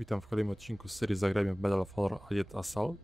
Witam w kolejnym odcinku z serii Zagrajmy Medal of Honor Allied Assault.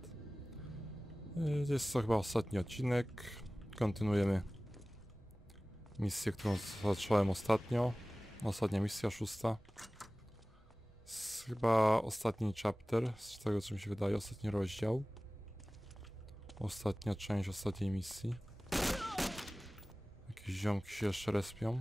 Yy, Jest to chyba ostatni odcinek. Kontynuujemy misję, którą zacząłem ostatnio. Ostatnia misja, szósta. S- Chyba ostatni chapter, z tego co mi się wydaje, ostatni rozdział. Ostatnia część ostatniej misji. Jakieś ziomki się jeszcze respią.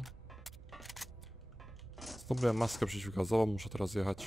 Zdobyłem maskę przeciwgazową, muszę teraz jechać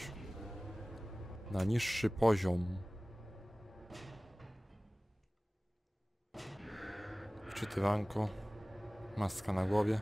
na niższy poziom. Wczytywanko. Maska na głowie.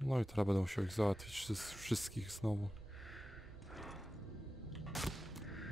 No i teraz będę musiał ich załatwić wszys- wszystkich znowu.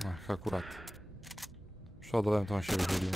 Ach, akurat. Przeładowałem, to on się wychylił.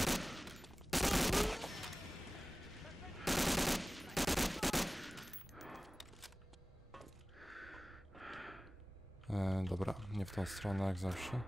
Dobra, nie w tą stronę jak zawsze.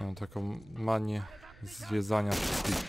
Mam taką manię zwiedzania wszystkich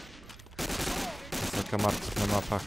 zakamarków na mapach.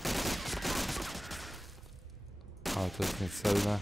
Ale to jest niecelne.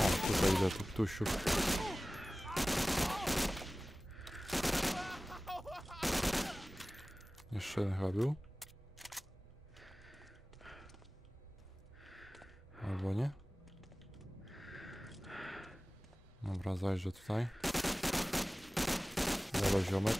O, tutaj idę tu ptusiu. Jeszcze jeden chyba był. Albo nie? Dobra, zajrzę tutaj. Dobra, ziomek.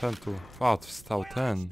Ten tu. A, tu stał ten.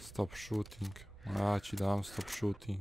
Stop shooting. A, ci dam stop shooting.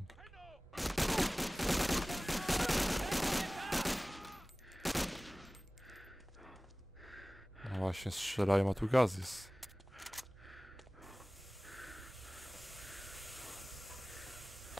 No właśnie, strzelają, a tu gaz jest.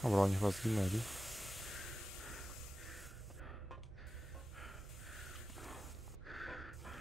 Dobra, oni chyba zginęli.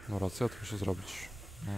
Dobra, co ja tu muszę zrobić? No.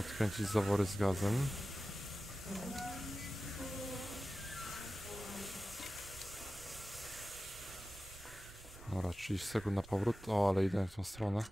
Odkręcić zawory z gazem. Dobra, 30 sekund na powrót. O, ale idę w tą stronę.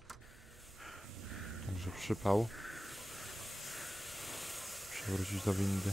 Także przypał. Przewrócić do windy.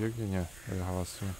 Biegnie? Nie, dojechała w sumie.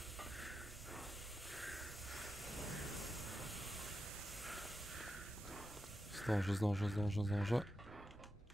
Zdążę, zdążę, zdążę, zdążę.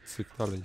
Cyk, dalej.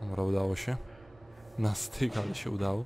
Dobra, udało się. Na styk, ale się udało.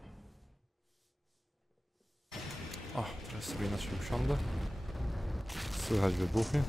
O, teraz sobie inaczej usiądę. Słychać wybuchy.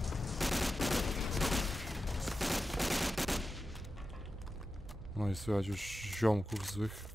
No i słychać już ziomków złych.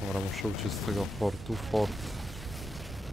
Dobra, muszę uciec z tego fortu. Fort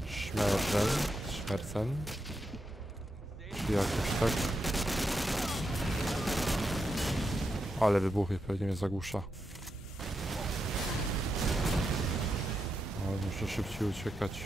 Schmerzen. Schmerzen. Czy jakoś tak. Ale wybuchy pewnie mnie zagłusza. Ale muszę szybciej uciekać.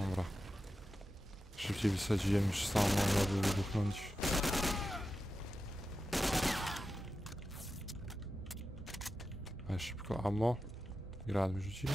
Dobra. Szybciej wysadziłem już sam mogłaby wybuchnąć. Ale szybko ammo. Granat mi rzucili?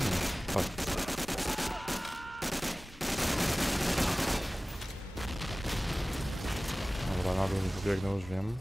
Dobra, na dół nie pobiegnę, już wiem.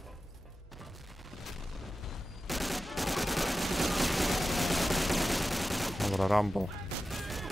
Dobra, Rambo.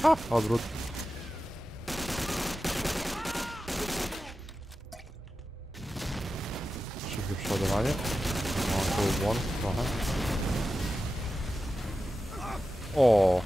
A, odwrót. Szybkie przeładowanie. No, to był błąd trochę. O!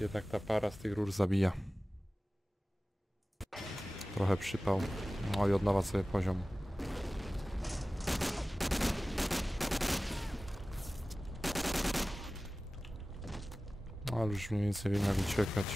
Jednak ta para z tych rur zabija. Trochę przypał. No i od nowa sobie poziom. No, ale już mniej więcej wiem jak uciekać.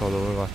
Przeładowywać.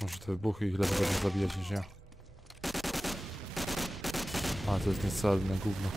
Może te wybuchy ich lepiej będą zabijać niż ja. A, to jest niecelne gówno.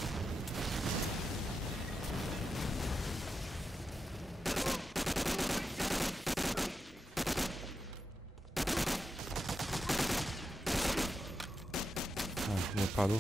Padł.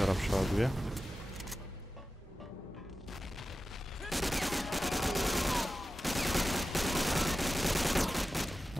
Teraz przeładuję.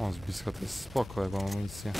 O, z bliska to jest spoko, jak mam amunicję.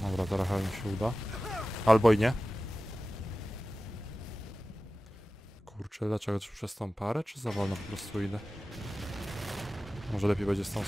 Dobra, teraz chyba mi się uda. Albo i nie. Kurczę, dlaczego czy przez tą parę, czy za wolno po prostu idę? Może lepiej będzie z tą.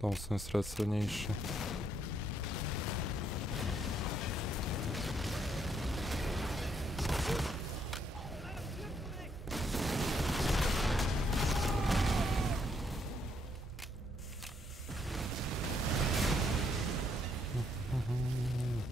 Tą sens jest silniejszy.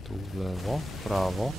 Tu w lewo, prawo.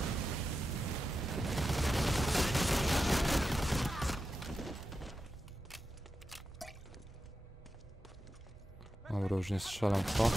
Dobra, już nie strzelam to.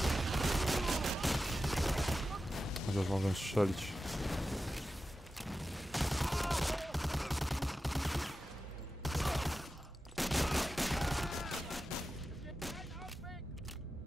Chociaż mogę strzelić.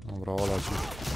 Dobra, olać ich.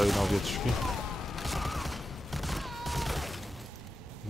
Kolejne owieczki.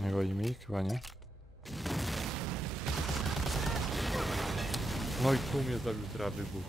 Nie goni mi? Chyba nie. No i tu mnie zabił teraz wybuch.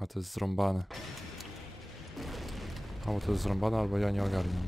A to jest zrąbane. Albo to jest zrąbane, albo ja nie ogarniam.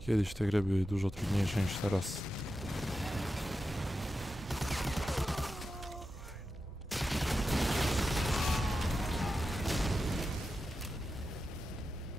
Kiedyś te gry były dużo trudniejsze niż teraz.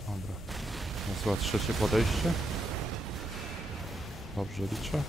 Dobra. Chyba trzecie podejście. Dobrze liczę.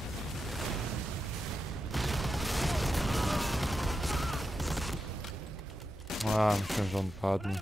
A, myślę, że on padnie.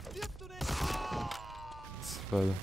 Cfel.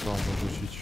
Zdążę rzucić.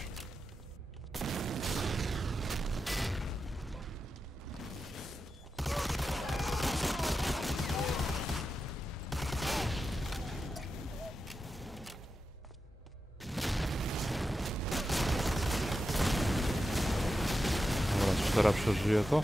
Dobra, czy teraz przeżyję to?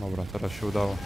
Dobra, teraz się udało.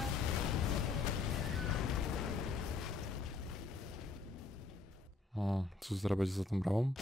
O, co zrobić za tą bramą?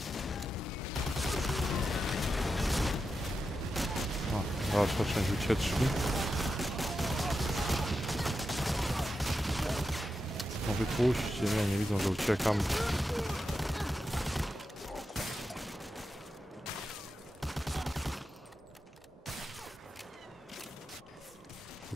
O, dalsza część ucieczki. No wypuśćcie mnie, nie widzą, że uciekam.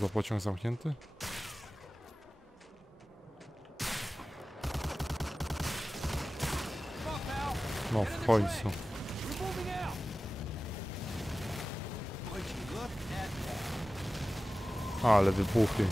Za pociąg zamknięty? No w końcu. Ale wybuchy.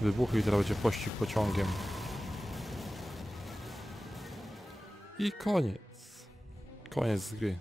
Wybuchy i teraz będzie pościg pociągiem. I koniec. Koniec gry.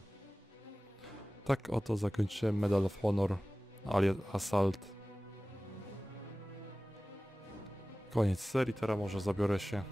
Tak oto zakończyłem Medal of Honor Allied Assault. Koniec serii, teraz może zabiorę się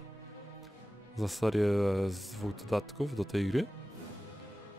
za serię z dwóch dodatków do tej gry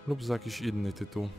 lub za jakiś inny tytuł.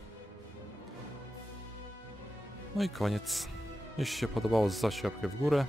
No i koniec. Jeśli się podobało, zaś łapkę w górę.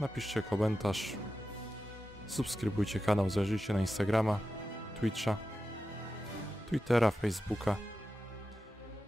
napiszcie komentarz, subskrybujcie kanał, zajrzyjcie na Instagrama, Twitcha, Twittera, Facebooka.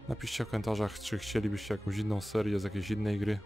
Napiszcie w komentarzach, czy chcielibyście jakąś inną serię z jakiejś innej gry.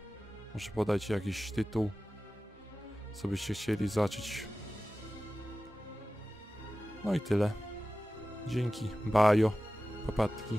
Może podajcie jakiś tytuł, co byście chcieli zobaczyć. No i tyle. Dzięki. Bajo. Papatki.